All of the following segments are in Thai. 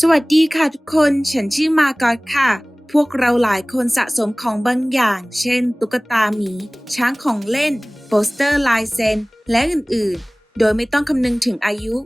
สวัสดีค่ะทุกคน ฉันชื่อมากอตค่ะ พวกเราหลายคนสะสมของบางอย่าง เช่น ตุ๊กตาหมี ช้างของเล่น โปสเตอร์ลายเซ็น และอื่นๆ โดยไม่ต้องคำนึงถึงอายุ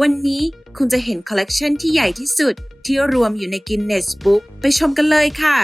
วันนี้คุณจะเห็นคอลเลกชันที่ใหญ่ที่สุด ที่รวมอยู่ในกินเนสบุ๊กไปชมกันเลยค่ะ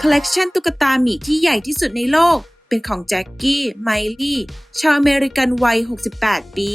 คอลเลกชันตุ๊กตาหมีที่ใหญ่ที่สุดในโลก เป็นของแจ็คกี้ ไมลี่ ชาวอเมริกันวัย 68 ปี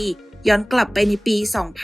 ย้อนกลับไปในปี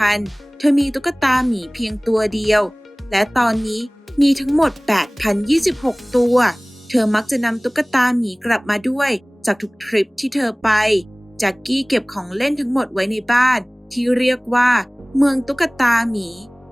2000 เธอมีตุ๊กตาหมีเพียงตัวเดียว และตอนนี้มีทั้งหมด 8,026 ตัว เธอมักจะนำตุ๊กตาหมีกลับมาด้วย จากทุกทริปที่เธอไปแจ็คกี้เก็บของเล่นทั้งหมดไว้ในบ้าน ที่เรียกว่า เมืองตุ๊กตาหมี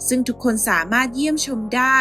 ซึ่งทุกคนสามารถเยี่ยมชมได้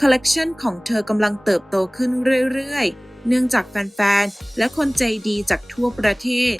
คอลเลกชันของเธอกำลังเติบโตขึ้นเรื่อยๆ เนื่องจากแฟนๆ และคนใจดีจากทั่วประเทศ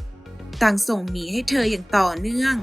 ต่างส่งหมีให้เธออย่างต่อเนื่อง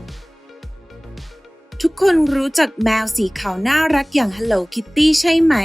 ทุกคนรู้จักแมวสีขาวน่ารักอย่าง Hello Kitty ใช่ไหม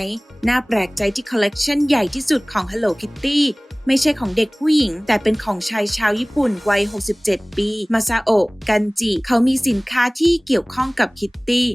น่าแปลกใจที่คอลเลกชันใหญ่ที่สุดของ Hello Kitty ไม่ใช่ของเด็กผู้หญิง แต่เป็นของชายชาวญี่ปุ่นวัย 67 ปี มาซาโอะกันจิ เขามีสินค้าที่เกี่ยวข้องกับคิตตี้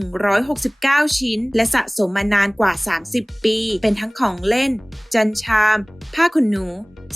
5,169 ชิ้น และสะสมมานานกว่า 30 ปี เป็นทั้งของเล่น จันชาม ผ้าขนหนู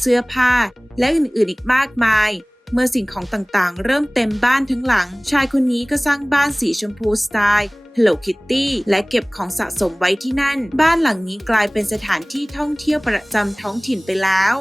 เสื้อผ้า และอื่นๆอีกมากมาย เมื่อสิ่งของต่างๆ เริ่มเต็มบ้านทั้งหลัง ชายคนนี้ก็สร้างบ้านสีชมพูสไตล์ Hello Kitty และเก็บของสะสมไว้ที่นั่น บ้านหลังนี้กลายเป็นสถานที่ท่องเที่ยวประจำท้องถิ่นไปแล้ว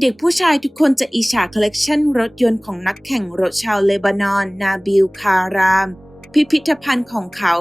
เด็กผู้ชายทุกคนจะอิจฉาคอลเลกชันรถยนต์ของนักแข่งรถชาวเลบานอน นาบิลคาราม พิพิธภัณฑ์ของเขา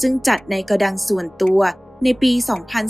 ซึ่งจัดในกระดังส่วนตัวในปี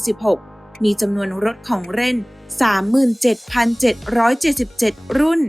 2016 มีจำนวนรถของเล่น 37,777 รุ่น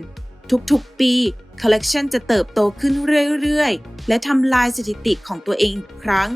ทุกๆ ปีคอลเลกชันจะเติบโตขึ้นเรื่อยๆ และทำลายสถิติของตัวเองอีกครั้ง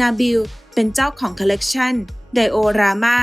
นาบิลเป็นเจ้าของคอลเลกชันไดโอรามา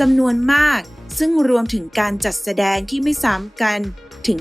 จำนวนมาก ซึ่งรวมถึงการจัดแสดงที่ไม่ซ้ำกันถึง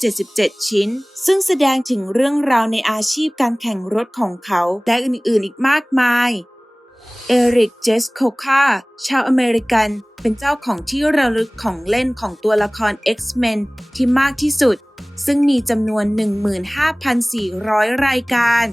577 ชิ้น ซึ่งแสดงถึงเรื่องราวในอาชีพการแข่งรถของเขา และอื่นๆ อีกมากมาย เอริก เจสโคคาชาวอเมริกัน เป็นเจ้าของที่ระลึกของเล่นของตัวละคร X-Men ที่มากที่สุด ซึ่งมีจำนวน 15,400 รายการ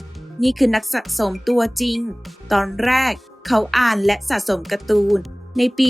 นี่คือนักสะสมตัวจริง ตอนแรกเขาอ่านและสะสมการ์ตูน ในปี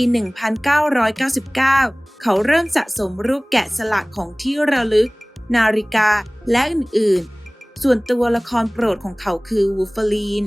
1999 เขาเริ่มสะสมรูปแกะสลักของที่ระลึก นาฬิกาและอื่นๆ ส่วนตัวละครโปรดของเขาคือวูฟเฟลีน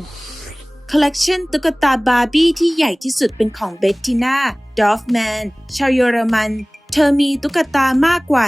คอลเลกชันตุ๊กตาบาร์บี้ที่ใหญ่ที่สุดเป็นของเบตติน่าดอฟแมนชาวเยอรมัน เธอมีตุ๊กตามากกว่า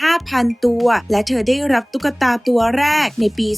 15,000 ตัว และเธอได้รับตุ๊กตาตัวแรกในปี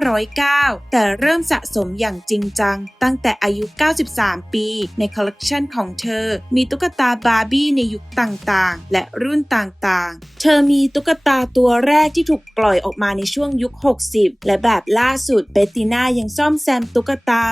2509 แต่เริ่มสะสมอย่างจริงจัง ตั้งแต่อายุ 93 ปี ในคอลเลกชันของเธอ มีตุ๊กตาบาร์บี้ในยุคต่างๆ และรุ่นต่างๆ เธอมีตุ๊กตาตัวแรกที่ถูกปล่อยออกมาในช่วงยุค 60 และแบบล่าสุดเบตติน่ายังซ่อมแซมตุ๊กตา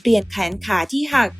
เปลี่ยนแขนขาที่หัก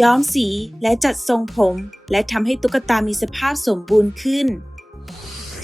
ย้อมสีและจัดทรงผม และทำให้ตุ๊กตามีสภาพสมบูรณ์ขึ้น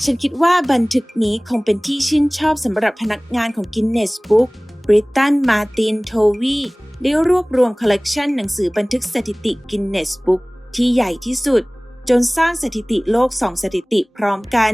ฉันคิดว่าบันทึกนี้คงเป็นที่ชื่นชอบสำหรับพนักงานของ Guinness Book บริตันมาตินโทวีได้รวบรวมคอลเลกชันหนังสือบันทึกสถิติ Guinness Book ที่ใหญ่ที่สุด จนสร้างสถิติโลกสองสถิติพร้อมกัน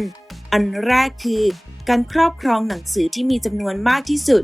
อันแรกคือ การครอบครองหนังสือที่มีจำนวนมากที่สุด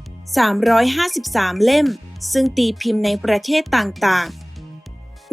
353 เล่ม ซึ่งตีพิมพ์ในประเทศต่างๆ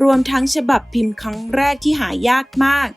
รวมทั้งฉบับพิมพ์ครั้งแรกที่หายากมาก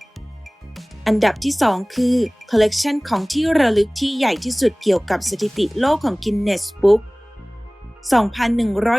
อันดับที่ 2 คือคอลเลกชันของที่ระลึกที่ใหญ่ที่สุดเกี่ยวกับสถิติโลกของ Guinness Book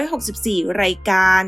2,164 รายการ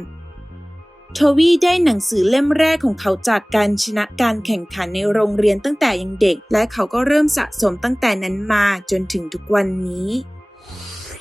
โทวีได้หนังสือเล่มแรกของเขาจากการชนะการแข่งขันในโรงเรียนตั้งแต่ยังเด็ก และเขาก็เริ่มสะสมตั้งแต่นั้นมาจนถึงทุกวันนี้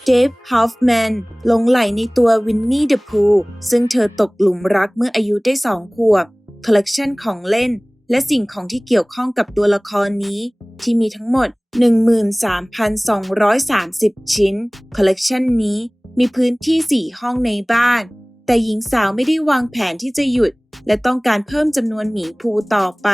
เดฟฮอฟแมนหลงไหลในตัววินนี่เดอะพูซึ่งเธอตกหลุมรักเมื่ออายุได้สองขวบคอลเลกชันของเล่น และสิ่งของที่เกี่ยวข้องกับตัวละครนี้ ที่มีทั้งหมด 13,230 ชิ้น คอลเลกชันนี้มีพื้นที่ 4 ห้องในบ้าน แต่หญิงสาวไม่ได้วางแผนที่จะหยุด และต้องการเพิ่มจำนวนหมีภูต่อไป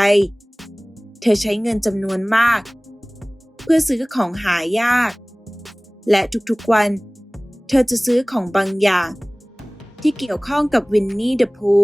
เธอใช้เงินจำนวนมาก เพื่อซื้อของหายาก และทุกๆวัน เธอจะซื้อของบางอย่าง ที่เกี่ยวข้องกับวินนี่เดอะพู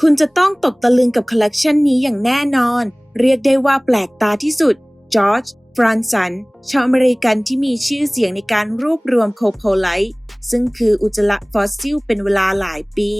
คุณจะต้องตกตะลึงกับคอลเลกชันนี้อย่างแน่นอน เรียกได้ว่าแปลกตาที่สุดจอร์จฟรานสันชาวอเมริกันที่มีชื่อเสียงในการรวบรวมโคโพไลท์ซึ่งคืออุจจาระฟอสซิลเป็นเวลาหลายปี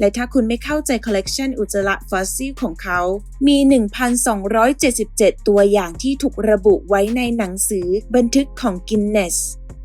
และถ้าคุณไม่เข้าใจคอลเลกชันอุจจาระฟอสซิลของเขา มี 1,277 ตัวอย่างที่ถูกระบุไว้ในหนังสือบันทึกของกินเนส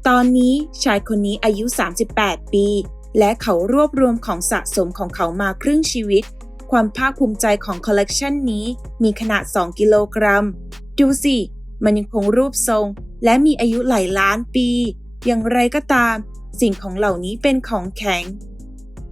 ตอนนี้ชายคนนี้อายุ 38 ปี และเขารวบรวมของสะสมของเขามาครึ่งชีวิต ความภาคภูมิใจของคอลเลกชันนี้มีขนาด 2 กิโลกรัม ดูสิ มันยังคงรูปทรง และมีอายุหลายล้านปี อย่างไรก็ตาม สิ่งของเหล่านี้เป็นของแข็ง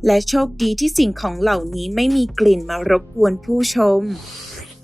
และโชคดีที่สิ่งของเหล่านี้ไม่มีกลิ่นมารบกวนผู้ชม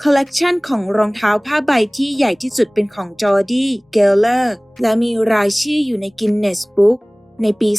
คอลเลกชันของรองเท้าผ้าใบที่ใหญ่ที่สุดเป็นของจอร์ดี้ เกลเลอร์ และมีรายชื่ออยู่ในกินเนสบุ๊กในปี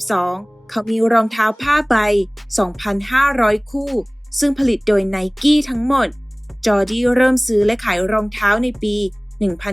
2012 เขามีรองเท้าผ้าใบ 2,500 คู่ ซึ่งผลิตโดยไนกี้ทั้งหมด จอร์ดี้เริ่มซื้อและขายรองเท้าในปี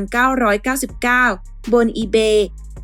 1999 บน eBay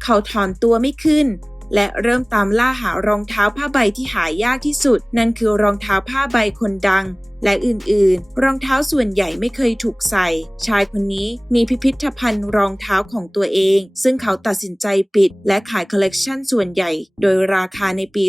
เขาถอนตัวไม่ขึ้น และเริ่มตามล่าหารองเท้าผ้าใบที่หายากที่สุด นั่นคือรองเท้าผ้าใบคนดัง และอื่นๆ รองเท้าส่วนใหญ่ไม่เคยถูกใส่ ชายคนนี้มีพิพิธภัณฑ์รองเท้าของตัวเอง ซึ่งเขาตัดสินใจปิด และขายคอลเลกชันส่วนใหญ่ โดยราคาในปี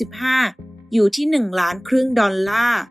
2555 อยู่ที่ 1 ล้านครึ่งดอลลาร์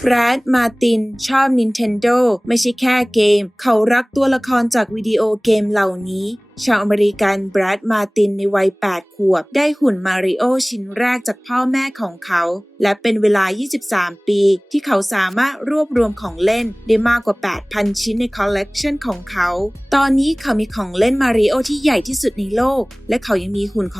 แบรดมาติน ชอบ Nintendo ไม่ใช่แค่เกม เขารักตัวละครจากวิดีโอเกมเหล่านี้ ชาวอเมริกันแบรดมาตินในวัย 8 ขวบ ได้หุ่นมาริโอชิ้นแรกจากพ่อแม่ของเขา และเป็นเวลา 23 ปี ที่เขาสามารถรวบรวมของเล่นได้มากกว่า 8,000 ชิ้นในคอลเลกชันของเขา ตอนนี้เขามีของเล่นมาริโอที่ใหญ่ที่สุดในโลก และเขายังมีหุ่นข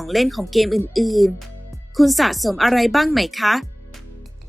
องเล่นของเกมอื่น ๆ คุณสะสมอะไรบ้างไหมคะ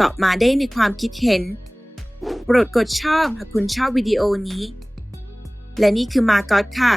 ตอบมาได้ในความคิดเห็น โปรดกดชอบหากคุณชอบวิดีโอนี้ และนี่คือมาก็อตค่ะ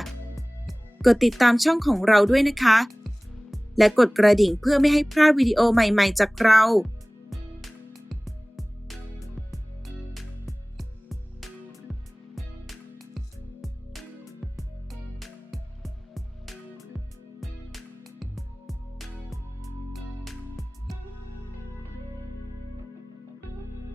กดติดตามช่องของเราด้วยนะคะ และกดกระดิ่งเพื่อไม่ให้พลาดวิดีโอใหม่ ๆ จากเรา